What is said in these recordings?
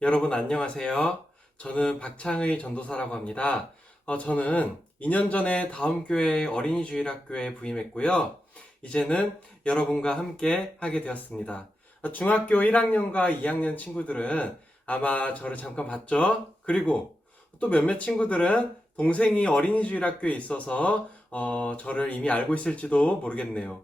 여러분 안녕하세요. 저는 박창의 전도사라고 합니다. 어, 저는 2년 전에 다음 교회 어린이 주일학교에 부임했고요. 이제는 여러분과 함께 하게 되었습니다. 어, 중학교 1학년과 2학년 친구들은 아마 저를 잠깐 봤죠? 그리고 또 몇몇 친구들은 동생이 어린이 주일학교에 있어서 어, 저를 이미 알고 있을지도 모르겠네요.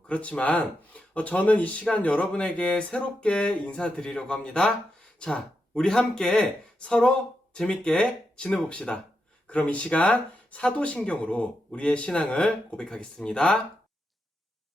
그렇지만 어, 저는 이 시간 여러분에게 새롭게 인사드리려고 합니다. 자, 우리 함께 서로 재밌게 지내봅시다. 그럼 이 시간 사도신경으로 우리의 신앙을 고백하겠습니다.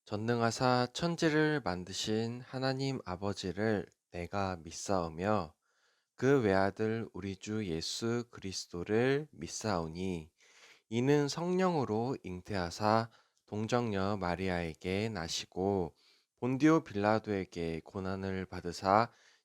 전능하사 천지를 만드신 하나님 아버지를 내가 믿사오며 그 외아들 우리 주 예수 그리스도를 믿사오니 이는 성령으로 잉태하사 동정녀 마리아에게 나시고 본디오 빌라도에게 고난을 받으사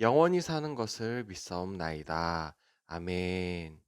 영원히 사는 것을 믿사옵나이다. 아멘.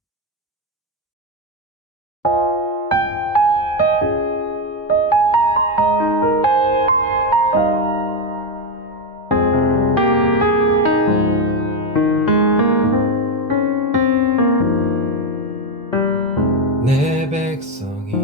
내 백성이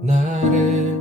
나를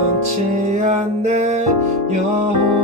변치 않네. 여호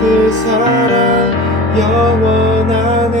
그 사랑 영원하네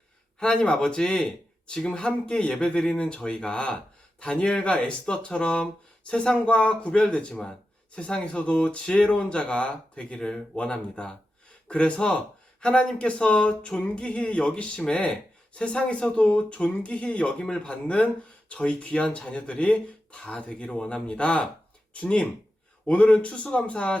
하나님 아버지, 지금 함께 예배드리는 저희가 다니엘과 에스더처럼 세상과 구별되지만 세상에서도 지혜로운 자가 되기를 원합니다. 그래서 하나님께서 존귀히 여기심에 세상에서도 존귀히 여김을 받는 저희 귀한 자녀들이 다 되기를 원합니다. 주님, 오늘은 추수감사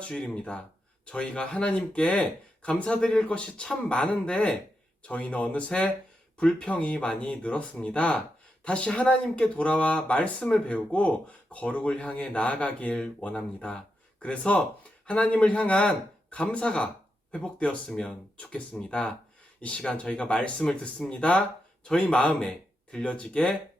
주일입니다. 저희가 하나님께 감사드릴 것이 참 많은데 저희는 어느새 불평이 많이 늘었습니다. 다시 하나님께 돌아와 말씀을 배우고 거룩을 향해 나아가길 원합니다. 그래서 하나님을 향한 감사가 회복되었으면 좋겠습니다. 이 시간 저희가 말씀을 듣습니다. 저희 마음에 들려지게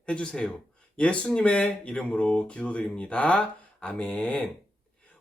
해주세요. 예수님의 이름으로 기도드립니다. 아멘.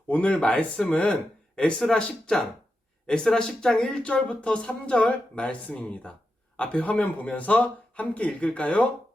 오늘 말씀은 에스라 10장, 에스라 10장 1절부터 3절 말씀입니다. 앞에 화면 보면서 함께 읽을까요?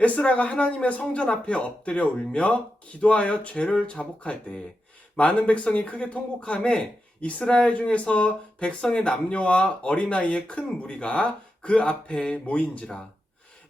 에스라가 하나님의 성전 앞에 엎드려 울며 기도하여 죄를 자복할 때에 많은 백성이 크게 통곡함에 이스라엘 중에서 백성의 남녀와 어린아이의 큰 무리가 그 앞에 모인지라.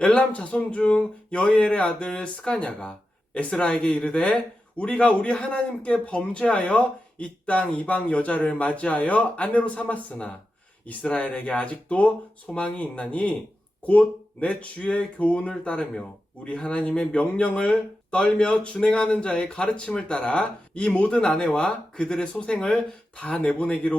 엘람 자손 중 여이엘의 아들 스가냐가 에스라에게 이르되 우리가 우리 하나님께 범죄하여 이 땅 이방 여자를 맞이하여 아내로 삼았으나 이스라엘에게 아직도 소망이 있나니 곧 내 주의 교훈을 따르며 우리 하나님의 명령을 떨며 준행하는 자의 가르침을 따라 이 모든 아내와 그들의 소생을 다 내보내기로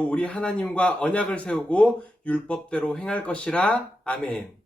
우리 하나님과 언약을 세우고 율법대로 행할 것이라 아멘.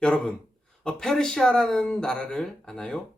여러분, 어, 페르시아라는 나라를 아나요?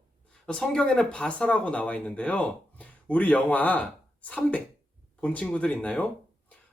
어, 성경에는 바사라고 나와 있는데요. 우리 영화 300 본 친구들 있나요?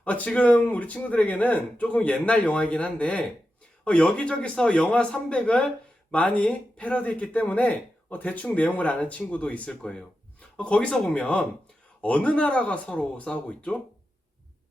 어, 지금 우리 친구들에게는 조금 옛날 영화이긴 한데 어, 여기저기서 영화 300을 많이 패러디했기 때문에 어, 대충 내용을 아는 친구도 있을 거예요. 어, 거기서 보면 어느 나라가 서로 싸우고 있죠?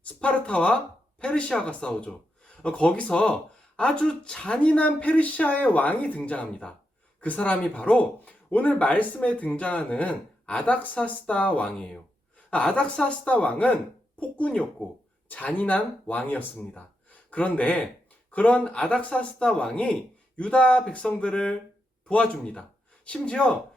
스파르타와 페르시아가 싸우죠. 어, 거기서 아주 잔인한 페르시아의 왕이 등장합니다. 그 사람이 바로 오늘 말씀에 등장하는 아닥사스다 왕이에요. 아닥사스다 왕은 폭군이었고 잔인한 왕이었습니다. 그런데 그런 아닥사스다 왕이 유다 백성들을 도와줍니다. 심지어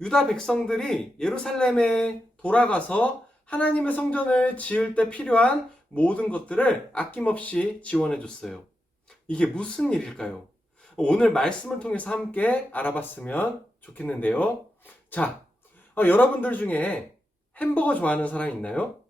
유다 백성들이 예루살렘에 돌아가서 하나님의 성전을 지을 때 필요한 모든 것들을 아낌없이 지원해 줬어요. 이게 무슨 일일까요? 오늘 말씀을 통해서 함께 알아봤으면 좋겠는데요. 자, 어, 여러분들 중에 햄버거 좋아하는 사람 있나요?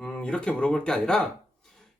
음, 이렇게 물어볼 게 아니라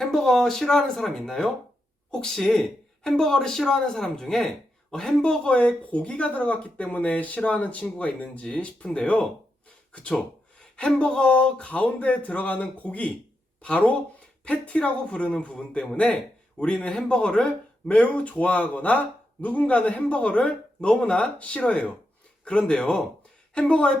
햄버거 싫어하는 사람 있나요? 혹시 햄버거를 싫어하는 사람 중에 어, 햄버거에 고기가 들어갔기 때문에 싫어하는 친구가 있는지 싶은데요. 그쵸? 햄버거 가운데 들어가는 고기, 바로 패티라고 부르는 부분 때문에 우리는 햄버거를 매우 좋아하거나 누군가는 햄버거를 너무나 싫어해요. 그런데요, 햄버거의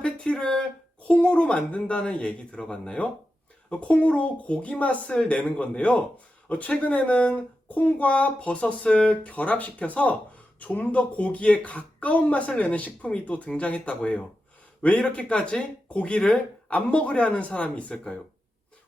패티를 콩으로 만든다는 얘기 들어봤나요? 어, 콩으로 고기 맛을 내는 건데요. 어, 최근에는 콩과 버섯을 결합시켜서 좀 더 고기에 가까운 맛을 내는 식품이 또 등장했다고 해요. 왜 이렇게까지 고기를 안 먹으려 하는 사람이 있을까요?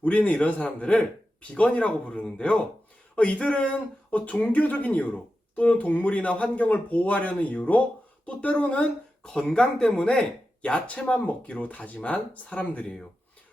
우리는 이런 사람들을 비건이라고 부르는데요. 어, 이들은 어, 종교적인 이유로 또는 동물이나 환경을 보호하려는 이유로 또 때로는 건강 때문에 야채만 먹기로 다짐한 사람들이에요.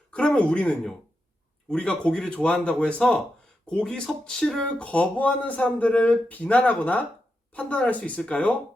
그러면 우리는요? 우리가 고기를 좋아한다고 해서 고기 섭취를 거부하는 사람들을 비난하거나 판단할 수 있을까요?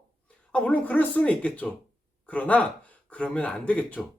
아, 물론 그럴 수는 있겠죠. 그러나 그러면 안 되겠죠.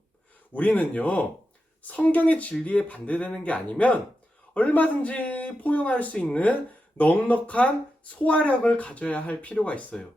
우리는요, 성경의 진리에 반대되는 게 아니면 얼마든지 포용할 수 있는 넉넉한 소화력을 가져야 할 필요가 있어요.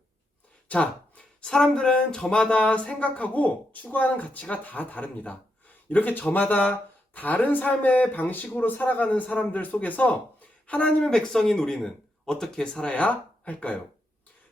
자, 사람들은 저마다 생각하고 추구하는 가치가 다 다릅니다. 이렇게 저마다 다른 삶의 방식으로 살아가는 사람들 속에서 하나님의 백성인 우리는 어떻게 살아야 할까요?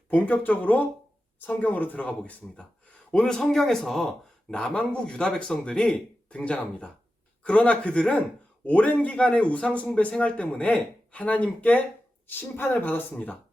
본격적으로 성경으로 들어가 보겠습니다. 오늘 성경에서 남한국 유다 백성들이 등장합니다. 그러나 그들은 오랜 기간의 우상숭배 생활 때문에 하나님께 심판을 받았습니다.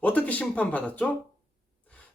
어떻게 심판받았죠?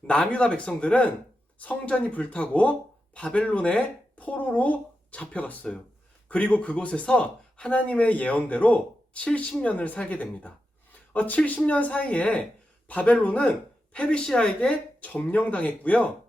남유다 백성들은 성전이 불타고 바벨론의 포로로 잡혀갔어요. 그리고 그곳에서 하나님의 예언대로 70년을 살게 됩니다. 70년 사이에 바벨론은 페르시아에게 점령당했고요.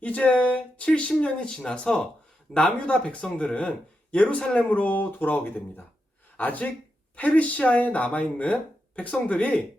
이제 70년이 지나서 남유다 백성들은 예루살렘으로 돌아오게 됩니다. 아직 페르시아에 남아있는 백성들이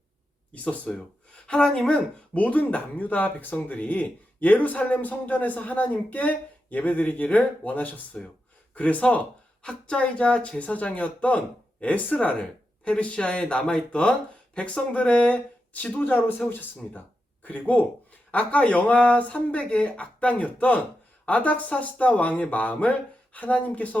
있었어요. 하나님은 모든 남유다 백성들이 예루살렘 성전에서 하나님께 예배드리기를 원하셨어요. 그래서 학자이자 제사장이었던 에스라를 페르시아에 남아있던 백성들의 지도자로 세우셨습니다. 그리고 아까 영하 300의 악당이었던 아닥사스다 왕의 마음을 하나님께서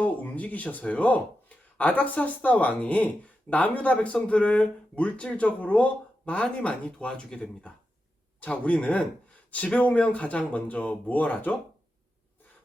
움직이셔서요. 아닥사스다 왕이 남유다 백성들을 물질적으로 많이 많이 도와주게 됩니다. 자, 우리는 집에 오면 가장 먼저 무엇 하죠?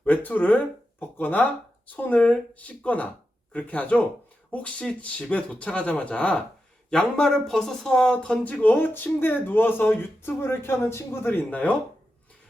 외투를 벗거나 손을 씻거나 그렇게 하죠. 혹시 집에 도착하자마자 양말을 벗어서 던지고 침대에 누워서 유튜브를 켜는 친구들이 있나요?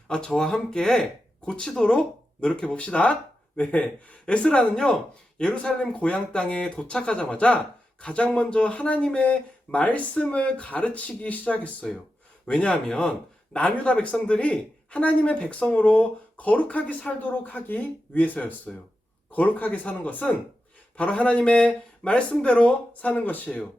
아, 저와 함께 고치도록 노력해 봅시다. 네. 에스라는요, 예루살렘 고향 땅에 도착하자마자 가장 먼저 하나님의 말씀을 가르치기 시작했어요. 왜냐하면 남유다 백성들이 하나님의 백성으로 거룩하게 살도록 하기 위해서였어요. 거룩하게 사는 것은 바로 하나님의 말씀대로 사는 것이에요.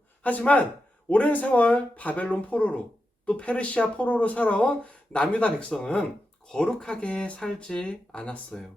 하지만 오랜 세월 바벨론 포로로 또 페르시아 포로로 살아온 남유다 백성은 거룩하게 살지 않았어요.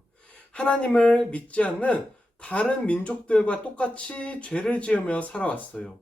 하나님을 믿지 않는 다른 민족들과 똑같이 죄를 지으며 살아왔어요.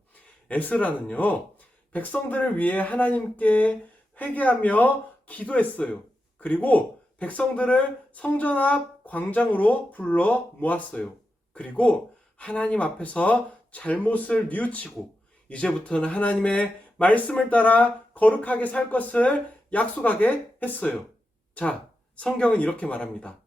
에스라는요, 백성들을 위해 하나님께 회개하며 기도했어요. 그리고 백성들을 성전 앞 광장으로 불러 모았어요. 그리고 하나님 앞에서 잘못을 뉘우치고 이제부터는 하나님의 말씀을 따라 거룩하게 살 것을 약속하게 했어요. 자, 성경은 이렇게 말합니다.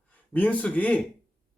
민수기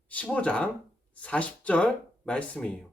15장 40절 말씀이에요.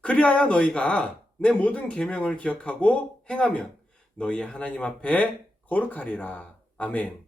그리하여 너희가 내 모든 계명을 기억하고 행하면 너희의 하나님 앞에 거룩하리라. 아멘.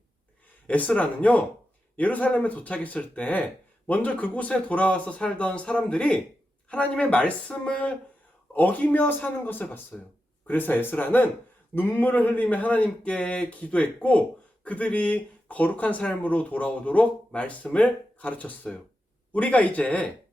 에스라는요, 예루살렘에 도착했을 때 먼저 그곳에 돌아와서 살던 사람들이 하나님의 말씀을 어기며 사는 것을 봤어요. 그래서 에스라는 눈물을 흘리며 하나님께 기도했고 그들이 거룩한 삶으로 돌아오도록 말씀을 가르쳤어요. 우리가 이제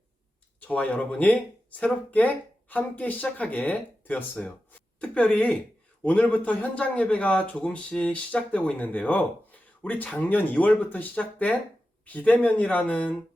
저와 여러분이 새롭게 함께 시작하게 되었어요. 특별히 오늘부터 현장 예배가 조금씩 시작되고 있는데요. 우리 작년 2월부터 시작된 비대면이라는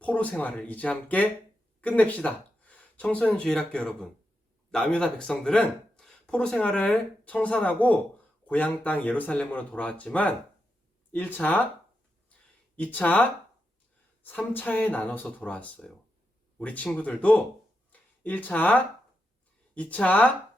포로 생활을 이제 함께 끝냅시다. 청소년 주일학교 여러분, 남유다 백성들은 포로 생활을 청산하고 고향 땅 예루살렘으로 돌아왔지만 1차, 2차, 3차에 나눠서 돌아왔어요. 우리 친구들도 1차, 2차,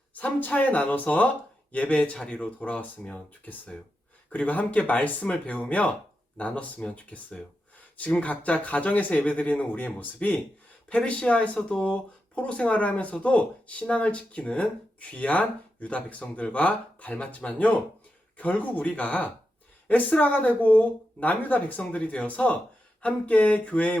3차에 나눠서 예배 자리로 돌아왔으면 좋겠어요. 그리고 함께 말씀을 배우며 나눴으면 좋겠어요. 지금 각자 가정에서 예배드리는 우리의 모습이 페르시아에서도 포로 생활을 하면서도 신앙을 지키는 귀한 유다 백성들과 닮았지만요. 결국 우리가 에스라가 되고 남유다 백성들이 되어서 함께 교회에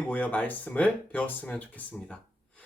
모여 말씀을 배웠으면 좋겠습니다.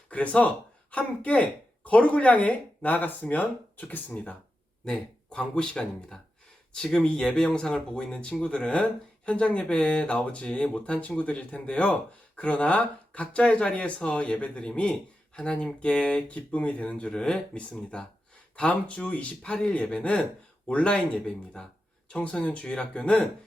그래서 함께 거룩을 향해 나아갔으면 좋겠습니다. 네, 광고 시간입니다. 지금 이 예배 영상을 보고 있는 친구들은 현장 예배에 나오지 못한 친구들일 텐데요. 그러나 각자의 자리에서 예배드림이 하나님께 기쁨이 되는 줄을 믿습니다. 다음 주 28일 예배는 온라인 예배입니다. 청소년 주일학교는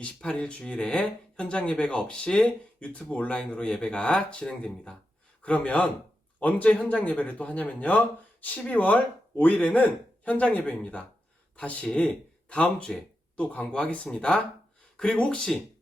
28일 주일에 현장 예배가 없이 유튜브 온라인으로 예배가 진행됩니다. 그러면 언제 현장 예배를 또 하냐면요. 12월 5일에는 현장 예배입니다. 다시 다음 주에 또 광고하겠습니다. 그리고 혹시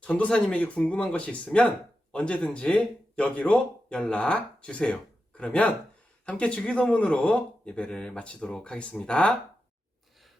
전도사님에게 궁금한 것이 있으면 언제든지 여기로 연락 주세요. 그러면 함께 주기도문으로 예배를 마치도록 하겠습니다.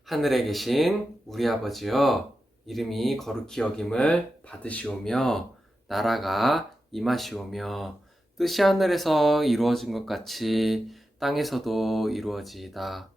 하늘에 계신 우리 아버지여 이름이 거룩히 여김을 받으시오며 나라가 임하시오며 뜻이 하늘에서 이루어진 것 같이 땅에서도 이루어지이다.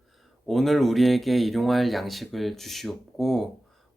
오늘 우리에게 일용할 양식을 주시옵고